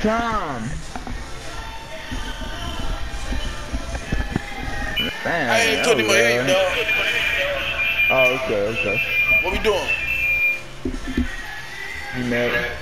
time. Man, I ain't putting my head, dog. Oh, okay, okay. What we doing? You mad?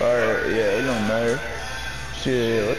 Alright, yeah, it don't matter. Shit. what-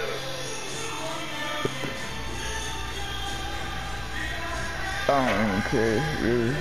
I don't even care, really.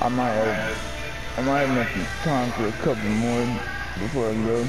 I might have, I might have enough time for a couple more before I go.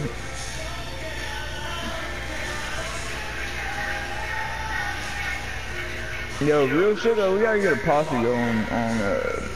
Yo, real shit though, we gotta get a posse going on uh,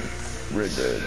Red Dead.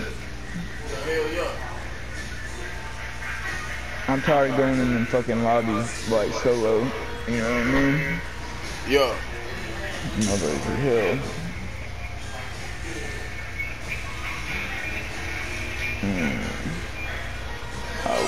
I'm tired of going in them fucking lobbies like solo. You know what I mean? Yeah. Are hell. Oh,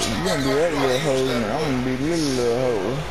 you gonna be that little hoe, and I'm gonna be the little hoe.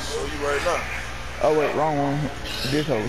So you right now. Oh wait, wrong one. This hoe.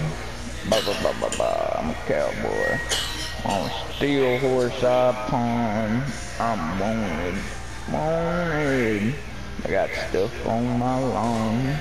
Ba ba ba ba ba. I'm a cowboy. On steel horse I pawn. I'm wanted. Wanted. I got stuff on my lawn.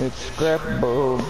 It's scrapbook.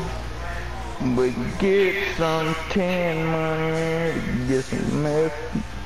But get some tin money. Get some meth,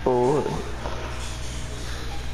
boy.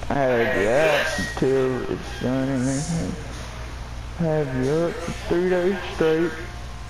I had that until it's sunny. Have you up three days straight.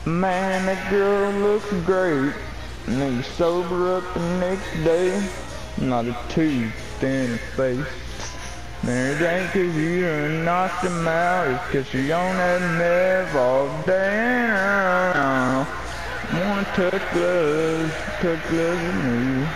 Man, that girl looks great. And then you sober up the next day. Not a tooth in her face. Man, it ain't cause you done knocked him out. It's cause you on that meth all day. now. Wanna touch gloves, touch gloves with me.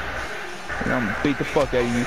And I'm gonna beat the fuck out of you.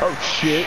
Oh shit.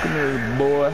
Come here, boy.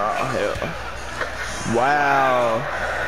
Oh, hell. Wow.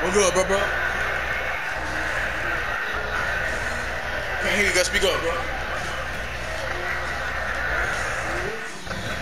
What's good, bro, bro? Can't hear you. Gotta speak up, bro.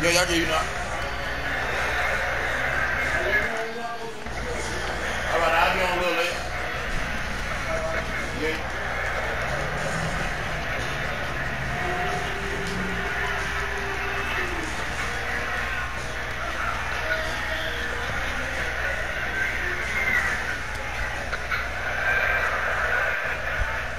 Yeah, y'all get you now. All right, I'll be on a little late. Yeah.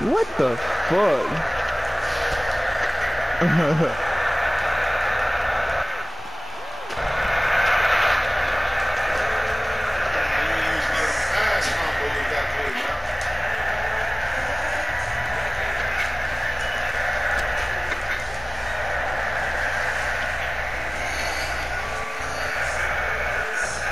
What the fuck?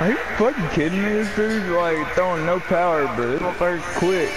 Are you fucking kidding me? This dude's like throwing no power, but it's very quick.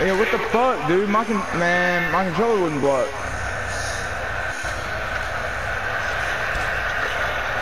Yeah, what the fuck, dude? My man, my controller wouldn't block.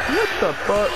What the fuck?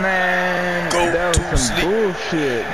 Man, Go that was some sleep. bullshit.